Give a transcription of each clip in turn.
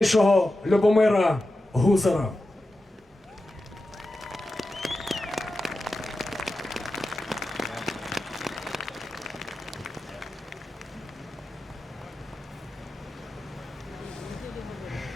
Іншого Любомира Гусара.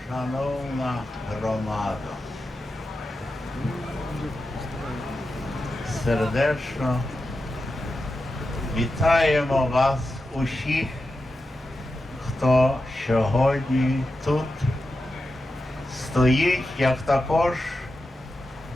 Шановна громада, сердечно вітаємо вас усіх, хто сьогодні тут стоїть, як також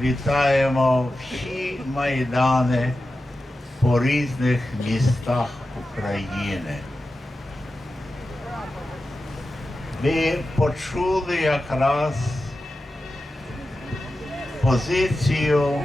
вітаємо всі майдани по різних містах України. Ви почули якраз позицію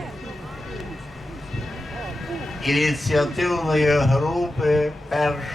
ініціативної групи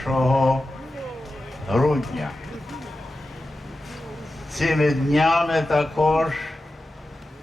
1 грудня. Цими днями також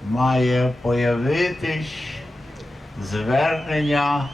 має появитись звернення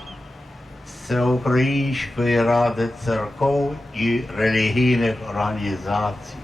Всеукраїнської ради церков і релігійних організацій.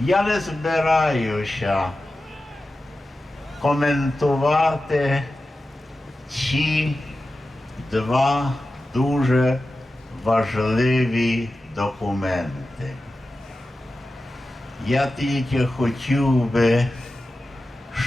Я не збираюся коментувати ці два дуже важливі документи. Я тільки хотів би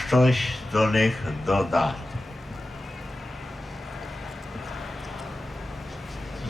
щось до них додати.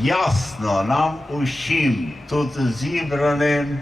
Ясно нам усім тут зібраним,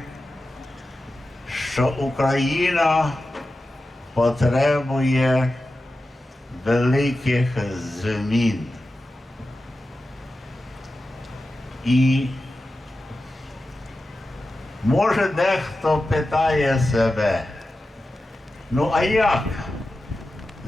що Україна потребує великих змін. І може дехто питає себе, ну а як?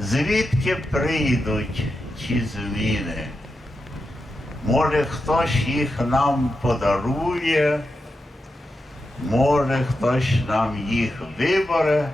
Звідки прийдуть ці зміни? Може хтось їх нам подарує, може хтось нам їх вибере.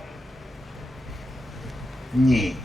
Ні.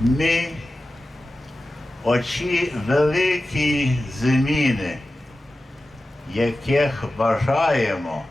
Ми оці великі зміни, яких бажаємо,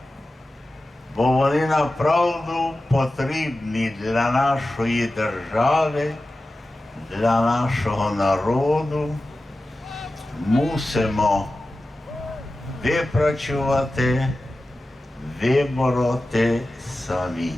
бо вони направду потрібні для нашої держави, для нашого народу, мусимо випрацювати, вибороти самі.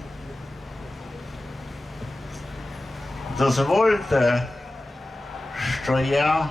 Дозвольте, що я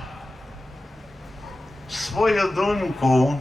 свою думку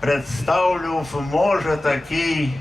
представлю може такий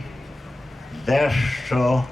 дещо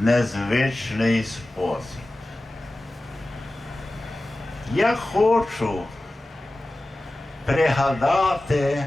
незвичний спосіб. Я хочу пригадати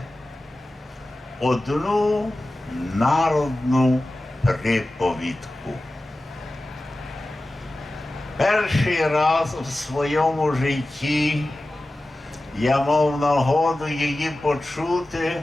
одну народну приповідку. Перший раз в своєму житті я мав нагоду її почути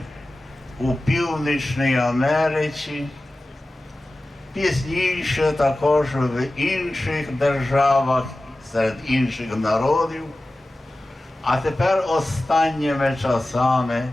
у Північній Америці, пізніше також в інших державах, серед інших народів, а тепер останніми часами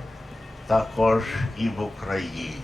також і в Україні.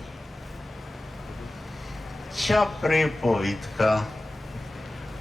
Ця приповідка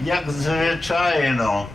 як звичайно,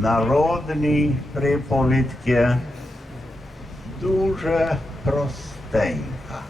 народні приповідки дуже простенька,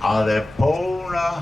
але повна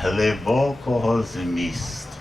глибокого змісту.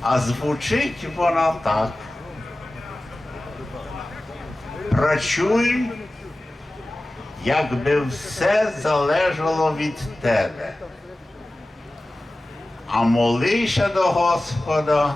А звучить вона так. Працюй, якби все залежало від тебе а молися до Господа,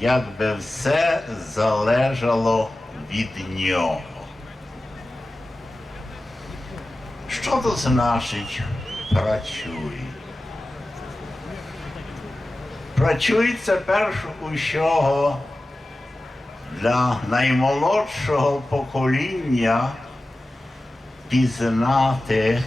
якби все залежало від нього. Що то значить працюй? Працюй це перш усього для наймолодшого покоління пізнати,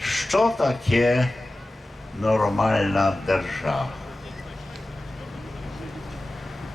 що таке нормальна держава.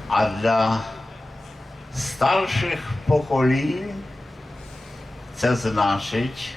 А для старших поколінь Це значить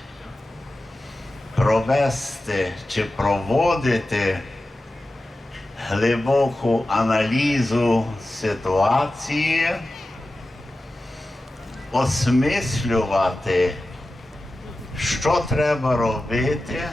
провести чи проводити глибоку аналізу ситуації, осмислювати, що треба робити,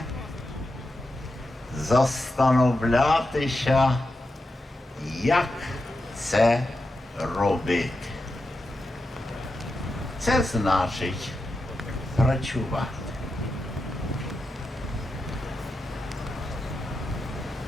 застановлятися, як це робити. Це значить працювати.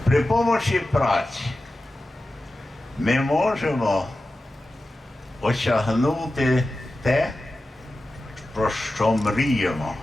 При помочі праці ми можемо осягнути те, про що мріємо,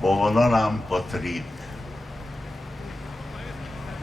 бо воно нам потрібне.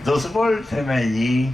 Дозвольте мені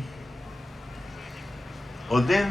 один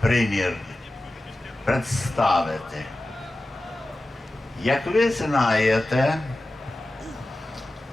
примір представити. Як ви знаєте,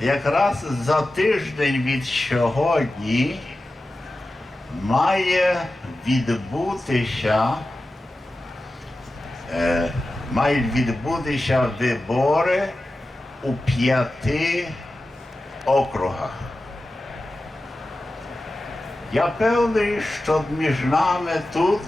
якраз за тиждень від сьогодні має відбутися, е, мають відбутися вибори у п'яти округах. Я певний, що між нами тут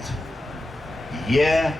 є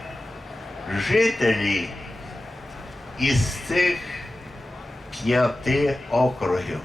жителі із цих п'яти округів.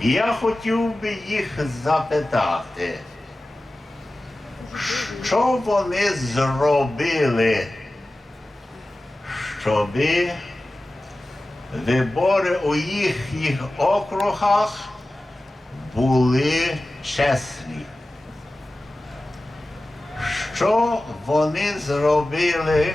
І я хотів би їх запитати, що вони зробили, щоби вибори у їхніх округах були чесні. Що вони зробили,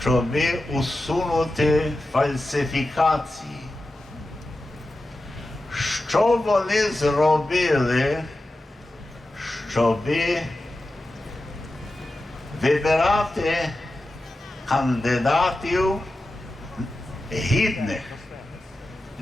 щоб усунути фальсифікації? Що вони зробили, щоб вибирати кандидатів гідних?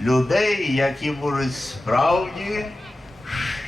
Людей, які будуть справді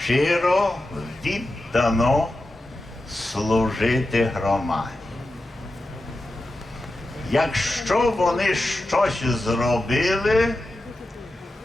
щиро віддано служити громаді. Якщо вони щось зробили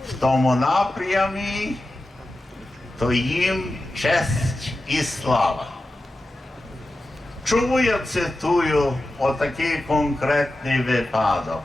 в тому напрямі, то їм честь і слава. Чому я цитую отакий конкретний випадок?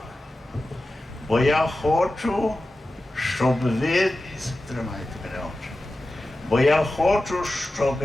Бо я хочу, щоб ви тримайте мене очі. Бо я хочу, щоб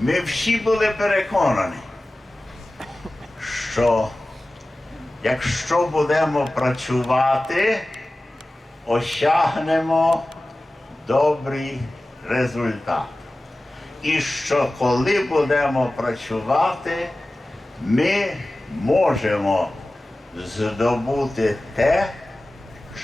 ми всі були переконані, що якщо будемо працювати, осягнемо добрий результат. І що коли будемо працювати, ми можемо здобути те,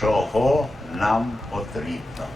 чого нам потрібно.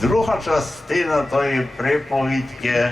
Друга частина тої приповідки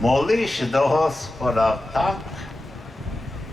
молиш до Господа так,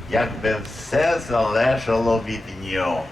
якби все залежало від нього.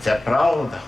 Це правда.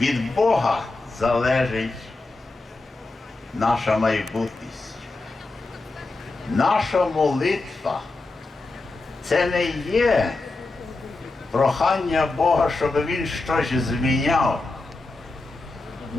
Від Бога залежить наша майбутність. Наша молитва це не є прохання Бога, щоб Він щось зміняв.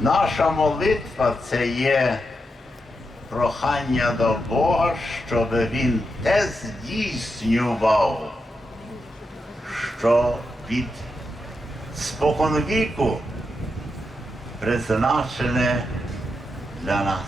Наша молитва це є прохання до Бога, щоб Він те здійснював, що від споконвіку призначене для нас.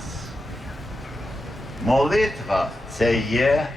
Молитва це є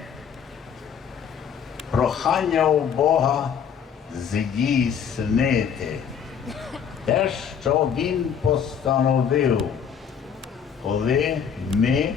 прохання у Бога здійснити те, що Він постановив, коли ми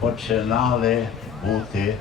починали бути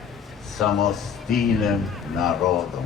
самостійним народом.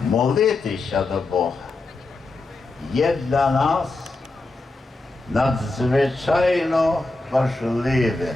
Молитися до Бога є для нас надзвичайно важливим.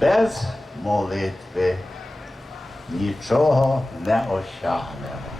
Без молитви нічого не осягнемо.